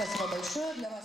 Спасибо большое. Для вас